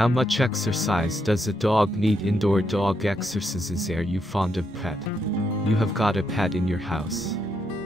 How much exercise does a dog need? Indoor dog exercises. Are you fond of pet? You have got a pet in your house.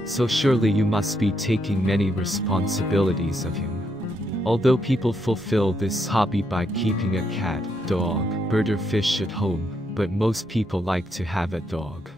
So surely you must be taking many responsibilities of him. Although people fulfill this hobby by keeping a cat, dog, bird or fish at home, but most people like to have a dog.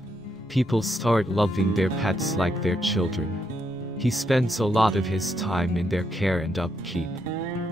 People start loving their pets like their children. He spends a lot of his time in their care and upkeep.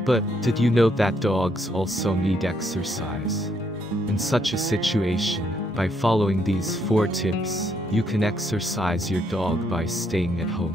But, did you know that dogs also need exercise? In such a situation, by following these four tips, you can exercise your dog by staying at home.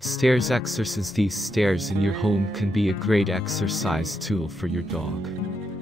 Stairs exercise These stairs in your home can be a great exercise tool for your dog.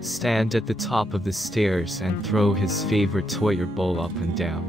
Stand at the top of the stairs and throw his favorite toy or bowl up and down.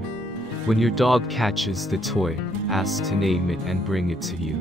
When your dog catches the toy, ask to name it and bring it to you.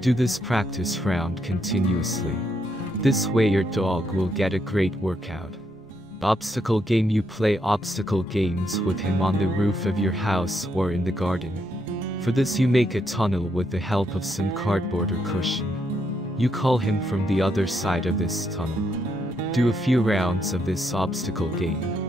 Do this practice round continuously. This way your dog will get a great workout. Obstacle game You play obstacle games with him on the roof of your house or in the garden. For this you make a tunnel with the help of some cardboard or cushion. You call him from the other side of this tunnel. Do a few rounds of this obstacle game.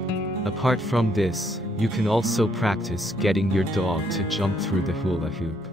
Apart from this, you can also practice getting your dog to jump through the hula hoop.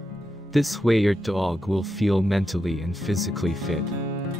This way your dog will feel mentally and physically fit.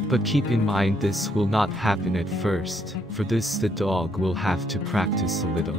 But keep in mind this will not happen at first, for this the dog will have to practice a little.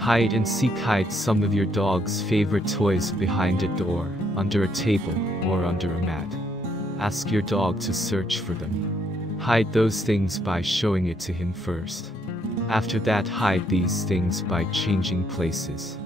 Hide and seek hide some of your dog's favorite toys behind a door, under a table, or under a mat. Ask your dog to search for them. Hide those things by showing it to him first. After that hide these things by changing places.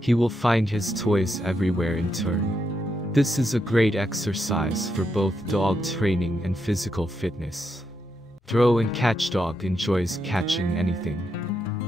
He will find his toys everywhere in turn. This is a great exercise for both dog training and physical fitness. Throw and catch dog enjoys catching anything.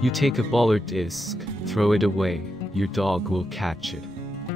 You take a ball or disc, throw it away, your dog will catch it.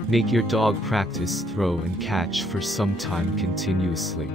Make your dog practice throw and catch for some time continuously.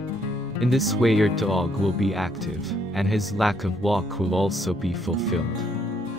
In this way your dog will be active, and his lack of walk will also be fulfilled.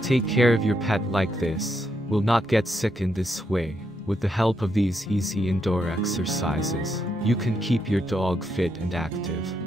Take care of your pet like this, will not get sick in this way. With the help of these easy indoor exercises, you can keep your dog fit and active.